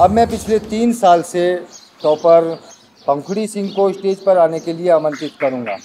अब मैं पिछले तीन साल से टॉपर पंखुड़ी सिंह को स्टेज पर आने के लिए आमंत्रित करूँगा।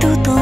तू तो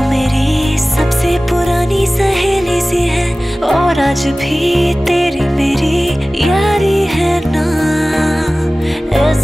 आज भी तेरी मेरी यारी है ना।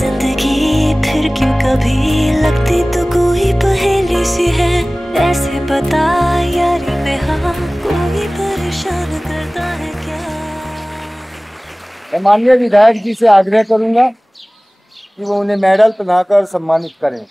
ज़िंदगी क्यों कभी लगती तो कोई पहेली सी है? ऐसे बता यारी में हाँ कोई परेशान करता है क्या? मैं माननीय विधायक जी से आग्रह करूँगा कि वो उन्हें मेडल पहनाकर सम्मानित करें।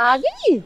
आ गई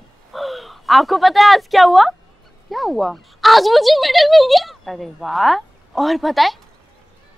आपको पता है आज क्या हुआ? क्या हुआ? आज मुझे मेडल मिल गया। अरे वाह। और पता है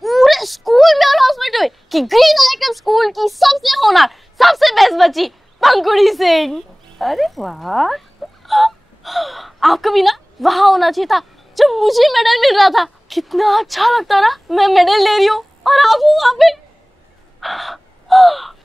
पूरे स्कूल में अनाउंसमेंट हुई कि ग्रीन आइकन स्कूल की सबसे होनहार सबसे बेस्ट बच्ची पंकुड़ी सिंह। अरे वाह। आपको भी ना वहाँ होना चाहिए था जब मुझे मेडल मिल रहा था। कितना अच्छा लगता ना मैं मेडल ले रही हूँ और आप हो वहाँ पे।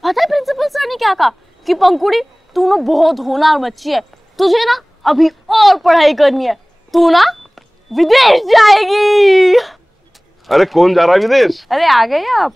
पता है प्रिंसिपल सर ने क्या कहा? कि पंकुड़ी तू ना बहुत होनहार बच्ची है। तुझे ना अभी और पढ़ाई करनी है। तू ना विदेश जाएगी। अरे कौन जा रहा है विदेश? अरे आ गए आप।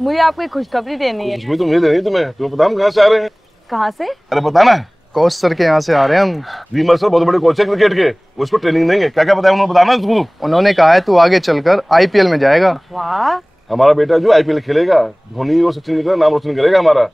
मुझे आपको एक खुशखबरी देनी है। उसमें तो मुझे देनी तुम्हें। तुम्हें पता हम कहाँ से आ रहे हैं? कहाँ से? अरे पता ना कोच सर के यहाँ से आ रहे हैं हम। विमल सर बहुत बड़े कोच है क्रिकेट के। वो इसको ट्रेनिंग देंगे। क्या क्या बताया उन्होंने? बताना उसको उन्होंने कहा है तू आगे चलकर आईपीएल में जाएगा। वाह। हमारा बेटा जो आईपीएल खेलेगा धोनी और सचिन की नाम रोशन करेगा हमारा।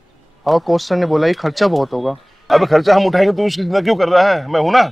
और कोच सर ने बोला ये खर्चा बहुत होगा। अब खर्चा हम उठाएँगे तू इसकी चिंता क्यों कर रहा है? मैं हूँ ना।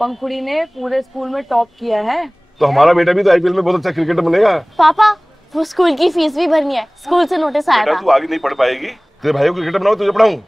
पंखुड़ी ने पूरे स्कूल में टॉप किया है। तो हमारा बेटा भी तो आईपीएल में बहुत अच्छा क्रिकेटर बनेगा। पापा वो स्कूल की फ़ीस भी भरनी है। स्कूल से नोटिस आया था। तू आगे नहीं पढ़ पाएगी। तेरे भाई को क्रिकेटर बनाओ तुझे पढ़ाऊं।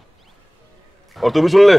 और तू भी सुन ले।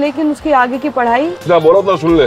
लेकिन उसकी आगे की पढ़ाई जहाँ बोला उतना सुन ले।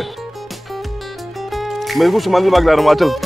मैं कुछ सामान दिमाग ला रहा हूँ चल।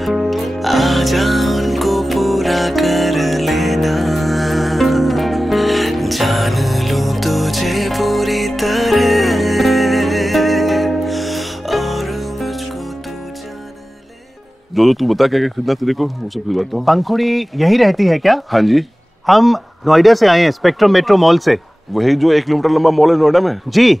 जो जो तू बता क्या क्या खरीदना तेरे को वो सब खरीदवाता हूँ। पंखुड़ी यही रहती है क्या? हाँ जी। हम नोएडा से आए हैं स्पेक्ट्रम मेट्रो मॉल से। वही जो एक किलोमीटर लंबा मॉल है नोएडा में? जी।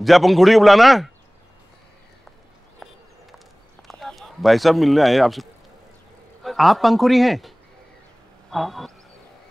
जा पंखुड़ी को बुलाना। भाई साहब मिलने आए आपसे। आप पंखुड़ी हैं।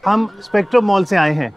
हम स्पेक्ट्रम मॉल से आए हैं।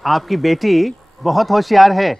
आपकी बेटी बहुत होशियार है।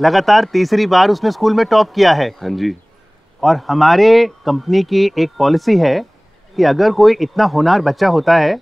लगातार तीसरी बार उसने स्कूल में टॉप किया है। हाँ जी। और हमारे कंपनी की एक पॉलिसी है कि अगर कोई इतना होनहार बच्चा होता है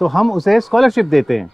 तो हम उसे स्कॉलरशिप देते हैं।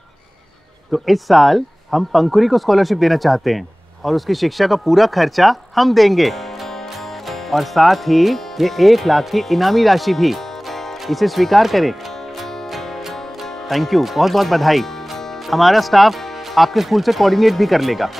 तो इस साल हम पंखुरी को स्कॉलरशिप देना चाहते हैं और उसकी शिक्षा का पूरा खर्चा हम देंगे। और साथ ही ये एक लाख की इनामी राशि भी, इसे स्वीकार करें। थैंक यू बहुत बहुत बधाई। हमारा स्टाफ आपके स्कूल से कोऑर्डिनेट भी कर लेगा।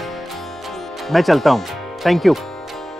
मैं चलता हूँ। थैंक यू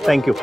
थैंक यू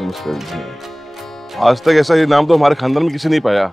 नमस्कार आज तक ऐसा ये नाम तो हमारे खानदान में किसी नहीं पाया।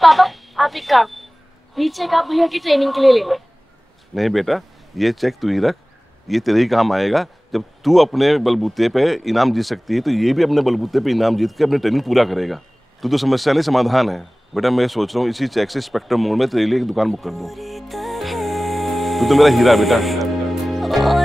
पापा आप एक काम नीचे का भैया की ट्रेनिंग के लिए ले लो। नहीं बेटा ये चेक तू ही रख। ये तेरे ही काम आएगा। जब तू अपने बलबूते पे इनाम जीत सकती है तो ये भी अपने बलबूते पे इनाम जीत के अपनी ट्रेनिंग पूरा करेगा। तू तो समस्या नहीं समाधान है। बेटा मैं सोच रहा हूँ इसी चेक से स्पेक्ट्रम मोड में तेरे लिए एक दुकान बुक कर दूँ। तू तो मेरा हीरा है बेटा।